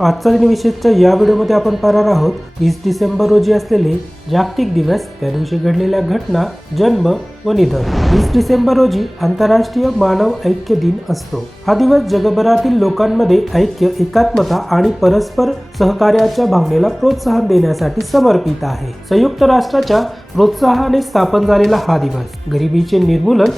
आजचा दिनविशेषच्या या व्हिडिओमध्ये आपण पाहणार आहोत वीस डिसेंबर रोजी असलेले जागतिक दिवस त्या दिवशी घडलेल्या घटना जन्म व निधन. वीस डिसेंबर रोजी आंतरराष्ट्रीय मानव ऐक्य दिन असतो. हा दिवस जगभरातील लोकांमध्ये ऐक्य एकात्मता आणि परस्पर सहकार्याच्या भावनेला प्रोत्साहन देण्यासाठी समर्पित आहे. संयुक्त राष्ट्राच्या प्रोत्साहाने स्थापन झालेला हा दिवस. गरिबीचे निर्मूलन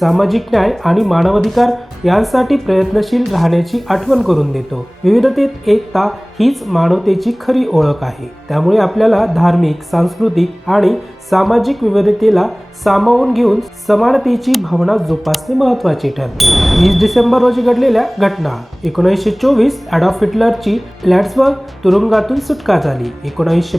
सामाजिक न्याय आणि मानवाधिकार यांसाठी प्रयत्नशील राहण्याची आठवण करून देतो. विविधतेत एकता हीच मानवतेची खरी ओळख आहे. त्यामुळे आपल्याला धार्मिक सांस्कृतिक आणि सामाजिक विविधतेला सामावून घेऊन समानतेची भावना जोपासणे महत्त्वाचे ठरते. वीस डिसेंबर रोजी घडलेल्या घटना. एकोणीसशे चोवीस अॅडॉफ हिटलरची लॅड्सबर्ग तुरुंगातून सुटका झाली. एकोणीसशे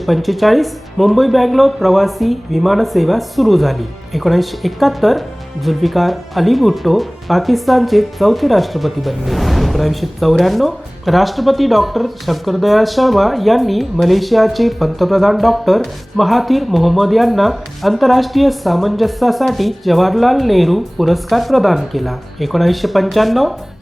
पंचेचाळीस मुंबई बँगलोर प्रवासी विमानसेवा सुरू झाली. एकोणीसशे एकाहत्तर जुल्फिकार अली भुट्टो पाकिस्तानचे चौथे राष्ट्रपती बनले. एकोणीसशे चौऱ्याण्णव राष्ट्रपती डॉक्टर शंकरदयाळ शर्मा यांनी मलेशियाचे पंतप्रधान डॉक्टर महाथीर मोहम्मद यांना आंतरराष्ट्रीय सामंजस्यासाठी जवाहरलाल नेहरू पुरस्कार प्रदान केला. एकोणीसशे पंच्याण्णव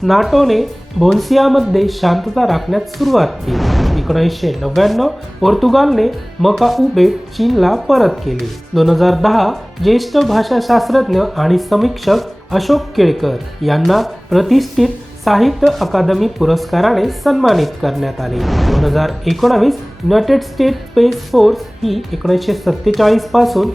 नाटोने बोन्सियामध्ये शांतता राखण्यात सुरुवात केली. एकोणीसशे नव्याण्णव पोर्तुगालने मकाउबे चीनला परत केले. दोन हजार दहा ज्येष्ठ भाषाशास्त्रज्ञ आणि समीक्षक अशोक केळकर यांना प्रतिष्ठित साहित्य अकादमी पुरस्काराने सन्मानित करण्यात आले. दोन हजार एकोणावीस युनायटेड स्टेट स्पेस फोर्स ही एकोणीसशे सत्तेचाळीसपासून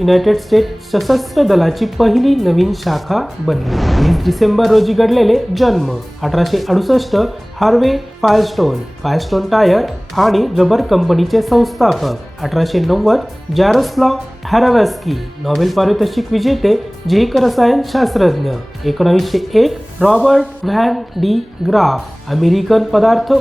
युनायटेड स्टेट सशस्त्र दलाची पहिली नवीन शाखा बनली. वीस डिसेंबर रोजी घडलेले जन्म अठराशे अडुसष्ट हार्वे फायरस्टोन फायरस्टोन टायर आणि रबर कंपनीचे संस्थापक अठराशे नव्वद जॅरोस्लॉ हॅरावस्की नॉबेल पारितोषिक विजेते जैविक रसायन शास्त्रज्ञ एकोणावीसशे एक Robert van de Graaff American पदार्थ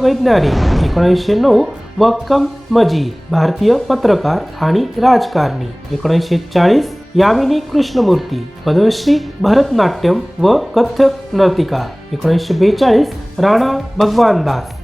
वैज्ञानिक एकोणीसशे नऊ वक्कम मजी भारतीय पत्रकार आणि राजकारणी एकोणीसशे चाळीस यामिनी कृष्णमूर्ती पद्मश्री भरतनाट्यम व कथ्थक नर्तिका एकोणीसशे बेचाळीस राणा भगवान दास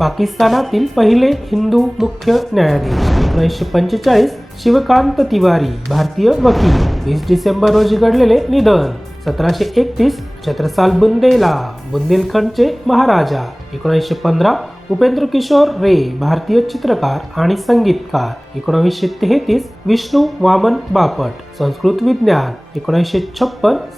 पाकिस्तानातील पहिले हिंदू मुख्य न्यायाधीश. एकोणीसशे पंचेचाळीस शिवकांत तिवारी भारतीय वकील. वीस डिसेंबर रोजी घडलेले निधन. सतराशे एकतीस छत्रसाल बुंदेला बुंदेलखंडचे महाराजा. एकोणीसशे पंधरा उपेंद्र किशोर रे भारतीय चित्रकार आणि संगीतकार. एकोणीसशे तेहतीस विष्णू वामन बापट संस्कृत विज्ञान. एकोणीसशे छप्पन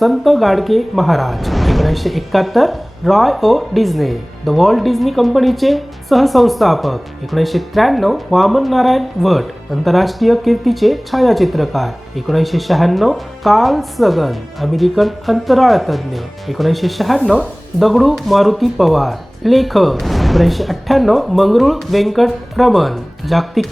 संत गाडगे महाराज. एकोणीसशे एकाहत्तर Roy O Disney the Walt Disney कंपनीचे सहसंस्थापक एकोणीसशे त्र्याण्णव वामन नारायण भट आंतरराष्ट्रीय कीर्तीचे छायाचित्रकार एकोणीसशे शहाण्णव कार्ल सगन अमेरिकन अंतराळ तज्ज्ञ एकोणीसशे शहाण्णव दगडू मारुती पवार लेखक एकोणीसशे अठ्ठ्याण्णव मंगरुळ व्यंकट रमन जागतिक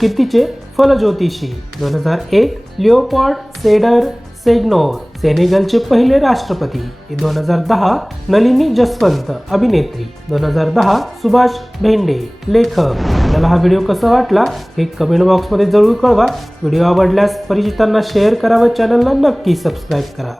कीर्तीचे फलज्योतिषी दोन हजार एक लिओपॉर्ड सेडर सेग्नोर सेनेगलचे पहिले राष्ट्रपती. दोन हजार दहा नलिनी जसवंत अभिनेत्री. दोन हजार दहा सुभाष भेंडे लेखक. आपल्याला हा व्हिडिओ कसा वाटला हे कमेंट बॉक्समध्ये जरूर कळवा. व्हिडिओ आवडल्यास परिचितांना शेअर करा व चॅनलला नक्की सबस्क्राईब करा.